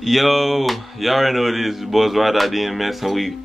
Yo, y'all already know what it is. Your boys Ride Out DMS and we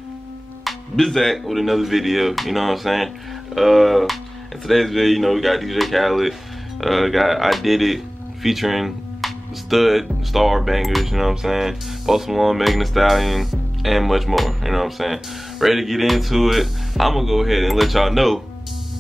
back with another video, you know what I'm saying? Uh in today's video, you know, we got DJ Khaled, uh got I Did It featuring stud star bangers, you know what I'm saying? Post Malone, Megan Thee Stallion, and much more, you know what I'm saying? Ready to get into it. I'm gonna go ahead and let y'all know.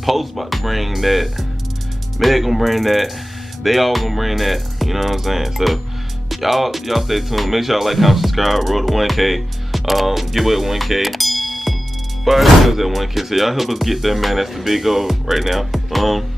Post about to bring that, Meg gonna bring that, they all gonna bring that, you know what I'm saying? So y'all y'all stay tuned. Make sure y'all like, comment, subscribe. Roll to 1K. Um, give away 1K. Five kills at 1K. So y'all help us get there, man. That's the big goal right now. Um,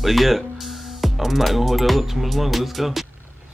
but yeah, I'm not gonna hold that up too much longer. Let's go.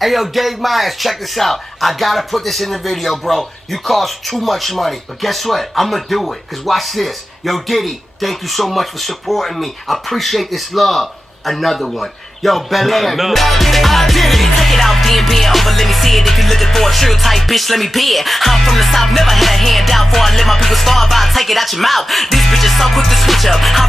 Hey yo, Dave Meyers, check this out. I gotta put this in the video, bro. You cost too much money. But guess what? I'm gonna do it. Cause watch this. Yo, Diddy, thank you so much for supporting me. I appreciate this love. Another one. Yo, Bel Air. No. I did it. Out, being bent over, let me see it. If you're looking for a true type bitch, let me be it. I'm from the south, never had a handout. Before I let my people starve, I take it out your mouth. This bitch is so quick to switch up. I'm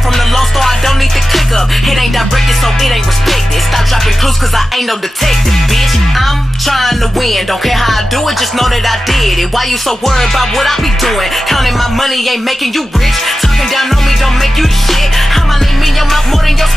from the Lone Star, I don't need to click up. It ain't directed, so it ain't respected. Stop dropping clues, cause I ain't no detective, bitch. I'm trying to win, don't care how I do it, just know that I did it. Why you so worried about what I be doing? Counting my money ain't making you rich. Talking down on me don't make you shit. How my name in your mouth more than your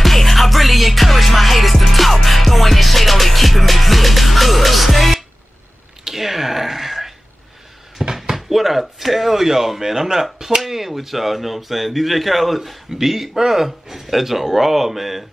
tell y'all, man, I'm not playing with y'all, you know what I'm saying? DJ Khaled beat, bruh. That's on raw, man.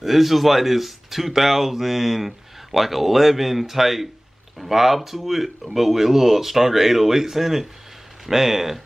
This is like this 2000, like 11 type vibe to it, but with a little stronger 808s in it. Man.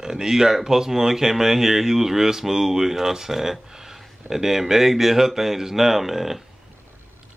And then you got Post Malone came in here, he was real smooth with, it, you know what I'm saying? And then Meg did her thing just now, man.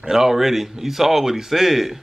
And already, you saw what he said.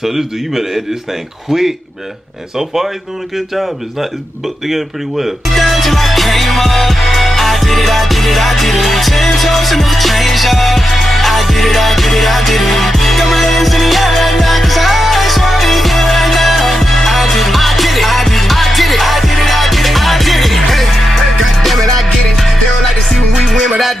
So this dude, you better edit this thing quick, bruh. And so far, he's doing a good job. It's not, it's put together pretty well. I came up. I did it, I did it, I did it. Ten toes and never change up. I did it, I did it, I did it. Got my hands in the air right now, cause I just wanna be here right now. I did it, I did it. I did it, I did it. I did it, I did it, I did it. Hey, God damn it, I get it. They don't like to see when we win, but I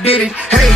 did it. Hey,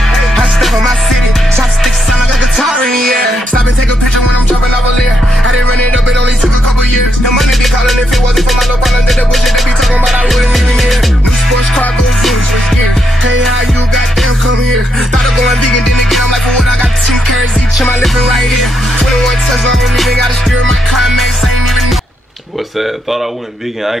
I step on my city. Chopsticks sound like a guitar in the air. Stop and take a picture when I'm over there. I didn't run it up, it only took a couple years. No money be calling if it wasn't for my little. Did the bullshit they be talking about, I wouldn't even hear. New sports car goes zoom, switch gear. Hey, how you goddamn come here? Thought of going vegan, then again, I'm like, for what I got two carrots each in my living right here. 21 tests, I don't even gotta steer my climax, ain't even know. What's that? Thought I went vegan. I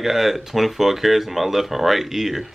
got 24 carats in my left and right ear.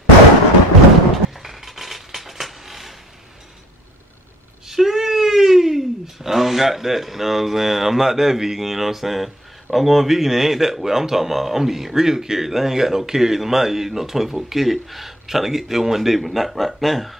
Sheesh. I don't got that, you know what I'm saying? I'm not that vegan, you know what I'm saying? If I'm going vegan, it ain't that way. I'm talking about, I'm eating real carrots. I ain't got no carrots in my ear, no 24 carats. I'm trying to get there one day, but not right now.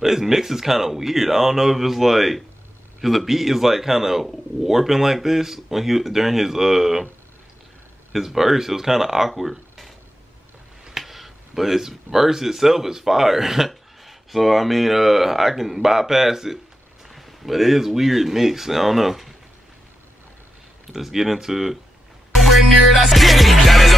But his mix is kind of weird. I don't know if it's like, cause the beat is like kind of warping like this when he during his uh his verse. It was kind of awkward, but his verse itself is fire. so I mean, uh, I can bypass it, but it is weird mix. I don't know. Let's get into it.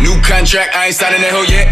New contract, I ain't signing that hoe yet.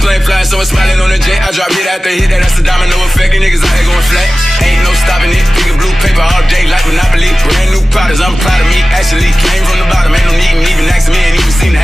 Flying, someone smiling on the jet. I drop it hit that, that's the domino effect. Niggas out here going flat. Ain't no stopping it. Big blue paper all day like Monopoly. Brand new I'm proud of me. Actually, came from the bottom, ain't no need even asking me. Ain't even seen the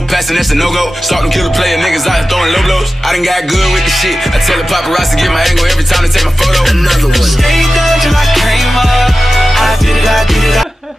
no passing, that's a no go. Start them killer player niggas out here throwing low blows. I done got good with the shit. I tell the paparazzi get my angle every time they take my photo. Another one. Stayed down till I came up. I did it, I did it, I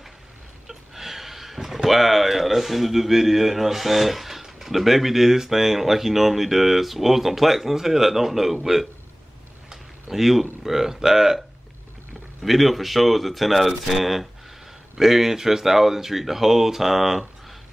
Wow, y'all, that's the end of the video. You know what I'm saying? DaBaby did his thing like he normally does. What was them plaques in his head? I don't know, but he, bruh, that video for sure is a 10 out of 10. Very interesting. I was intrigued the whole time.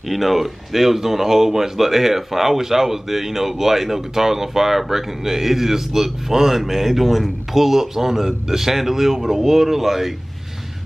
You know, they was doing a whole bunch. Look, they had fun. I wish I was there. You know, lighting up guitars on fire, breaking. It just looked fun, man. They doing pull ups on the the chandelier over the water, like,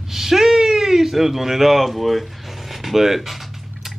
sheesh. They was doing it all, boy. But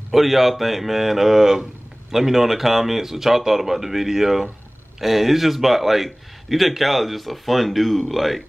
what do y'all think, man? Uh, let me know in the comments what y'all thought about the video. And it's just about like DJ Khaled is just a fun dude. Like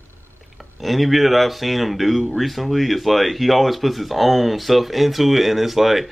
any video that I've seen him do recently, it's like he always puts his own self into it, and it's like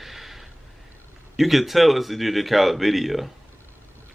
you could tell it's a DJ Khaled video.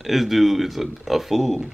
This dude is a, a fool.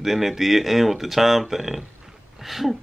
Then at the end with the chime thing.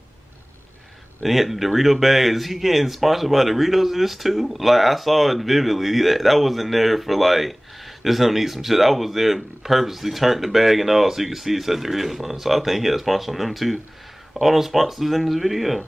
And he had the Dorito bag. Is he getting sponsored by Doritos in this too? Like I saw it vividly. That, wasn't there for like just him to eat some shit. I was there purposely turned the bag and all so you could see it said Doritos on. So I think he had a sponsor on them too. All those sponsors in this video.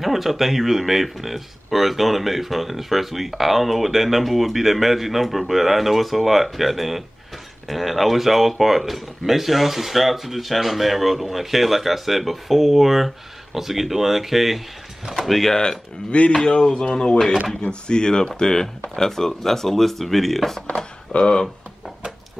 How much I think he really made from this? Or is gonna make from in his first week? I don't know what that number would be, that magic number, but I know it's a lot, goddamn. And I wish I was part of it. Make sure y'all subscribe to the channel, man. Road to 1K, like I said before. Once we get to 1K, we got videos on the way. If you can see it up there, that's a that's a list of videos. Uh,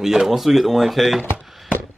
yeah, once we get to 1K,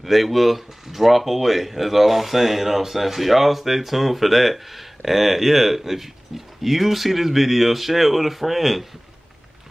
they will drop away. That's all I'm saying. You know what I'm saying? So y'all stay tuned for that. And yeah, if you see this video, share it with a friend.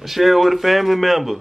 Share it with a family member.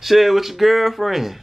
Share it with your girlfriend.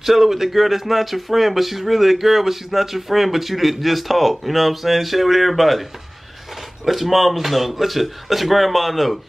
Share it with the girl that's not your friend, but she's really a girl, but she's not your friend, but you just talk. You know what I'm saying? Share it with everybody. Let your mamas know. Let your let your grandma know.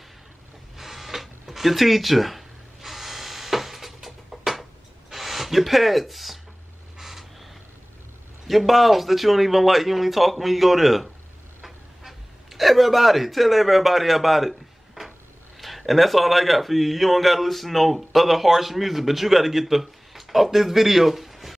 Your teacher. Your pets. Your boss that you don't even like, you only talk when you go there. Everybody, tell everybody about it. And that's all I got for you. You don't gotta listen to no other harsh music, but you gotta get the off this video